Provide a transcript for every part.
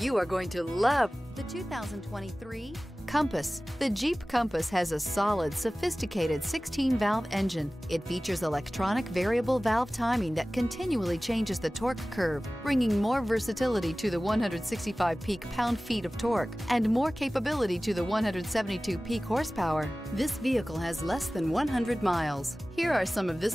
You are going to love the 2023 Compass. The Jeep Compass has a solid, sophisticated 16-valve engine. It features electronic variable valve timing that continually changes the torque curve, bringing more versatility to the 165 peak pound-feet of torque and more capability to the 172 peak horsepower. This vehicle has less than 100 miles. Here are some of this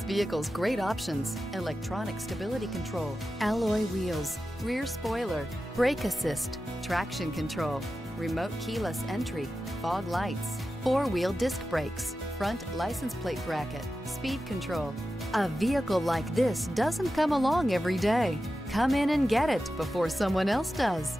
vehicle's great options. Electronic stability control, alloy wheels, rear spoiler, brake assist, traction control, remote keyless entry, fog lights, four-wheel disc brakes, front license plate bracket, speed control. A vehicle like this doesn't come along every day. Come in and get it before someone else does.